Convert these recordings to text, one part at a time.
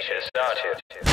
suspicious, aren't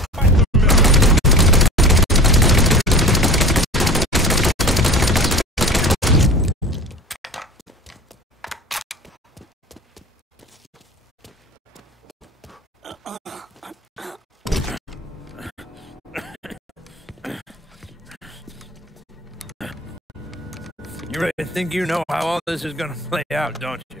think you know how all this is gonna play out, don't you?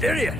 Idiot!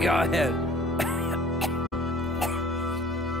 Go ahead.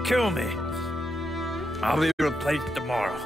Kill me. I'll be replaced tomorrow.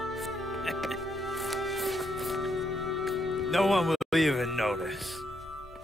no one will even notice.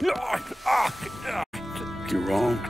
You're wrong.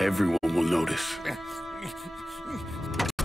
Everyone will notice.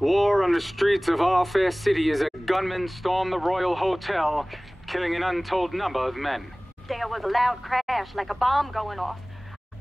War on the streets of our fair city as a gunman stormed the Royal Hotel, killing an untold number of men. There was a loud crash, like a bomb going off.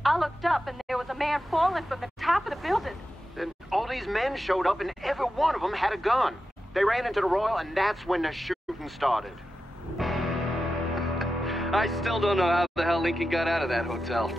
I looked up and there was a man falling from the top of the building. Then all these men showed up and every one of them had a gun. They ran into the Royal and that's when the shooting started. I still don't know how the hell Lincoln got out of that hotel.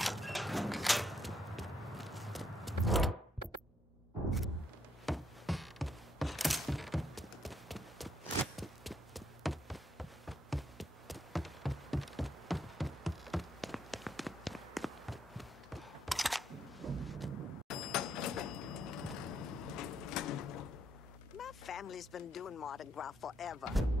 Family's been doing Mardi Gras forever.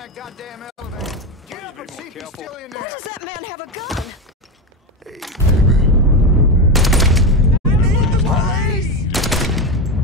That goddamn elevator. Get up and see if he's still in there. Why does that man have a gun?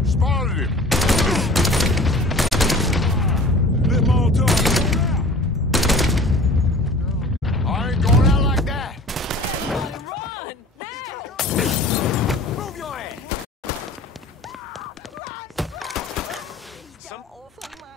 Spotted him. Let them all talk. I ain't going out like that. Run! Now! Move your ass. Some off my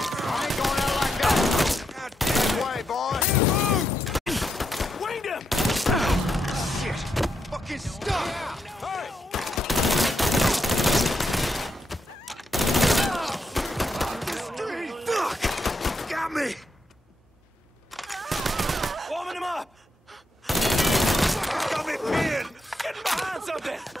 Getting behind something! Cover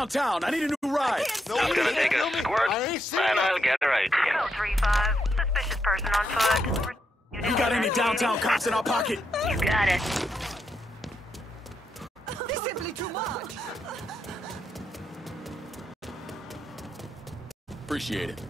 downtown. I need a new ride. It's gonna take a squirt, and I'll get right to you. 035. Suspicious person on foot. You got any downtown cops in our pocket? You got it. It's simply too much. Appreciate it.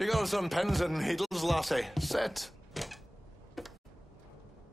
You got some pens and needles, lassie. Set.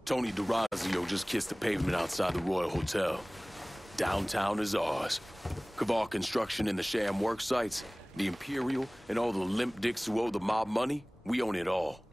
Tony DeRazio just kissed the pavement outside the Royal Hotel. Downtown is ours. Kavar Construction and the sham work sites, the Imperial, and all the limp dicks who owe the mob money, we own it all.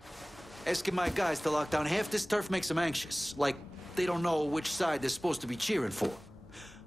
Asking my guys to lock down half this turf makes them anxious. Like, they don't know which side they're supposed to be cheering for.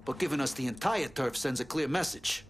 But giving us the entire turf sends a clear message.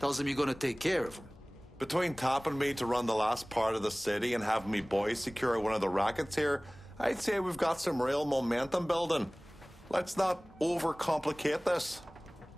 Tells them you're gonna take care of them. Between tapping me to run the last part of the city and having me boys secure one of the rackets here, I'd say we've got some real momentum building. Let's not overcomplicate this.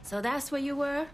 So that's where you were?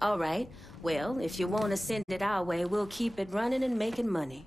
All right. Well, if you want to send it our way, we'll keep it running and making money.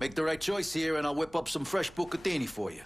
Make the right choice here, and I'll whip up some fresh bucatini for you.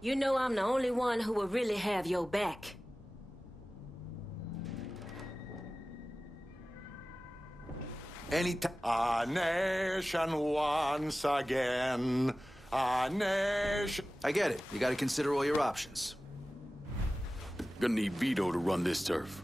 You know I'm the only one who will really have your back. Anytime. A nation once again. A nation. I get it. You gotta consider all your options. Gonna need Vito to run this turf.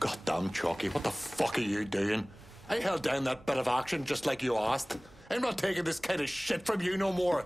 Goddamn Chalky, what the fuck are you doing? I held down that bit of action just like you asked. I'm not taking this kind of shit from you no more.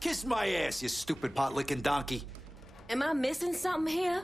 Kiss my ass, you stupid pot-licking donkey. Am I missing something here?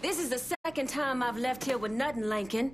This is the second time I've left here with nothing, Lincoln.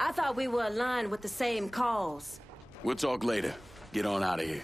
I thought we were aligned with the same cause. We'll talk later. Get on out of here.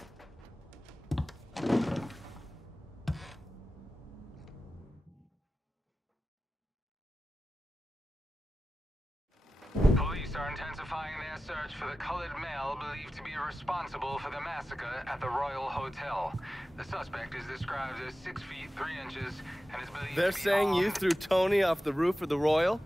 Police are intensifying their search for the colored male believed to be responsible for the massacre at the Royal Hotel. The suspect is described as six feet three inches and is believed They're to be saying you threw Tony off the roof of the Royal?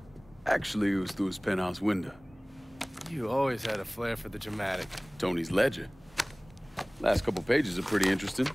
Actually, it was through his penthouse window. You always had a flair for the dramatic. Tony's ledger. Last couple pages are pretty interesting.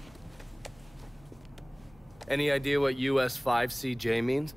Any idea what US 5CJ means?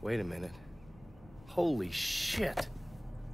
Wait a minute. Holy shit.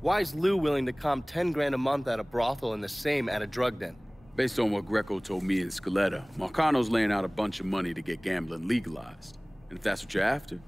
Why is Lou willing to comp 10 grand a month at a brothel and the same at a drug den? Based on what Greco told me and Scaletta, Marcano's laying out a bunch of money to get gambling legalized. And if that's what you're after,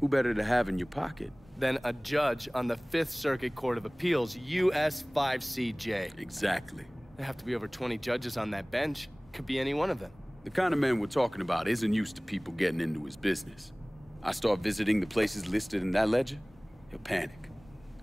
who better to have in your pocket? Then a judge on the Fifth Circuit Court of Appeals, US 5CJ. Exactly. There have to be over 20 judges on that bench. Could be any one of them. The kind of man we're talking about isn't used to people getting into his business. I start visiting the places listed in that ledger, he'll panic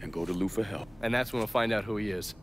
and go to Lou for help. And that's when we'll find out who he is.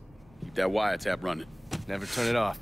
Keep that wiretap running. Never turn it off.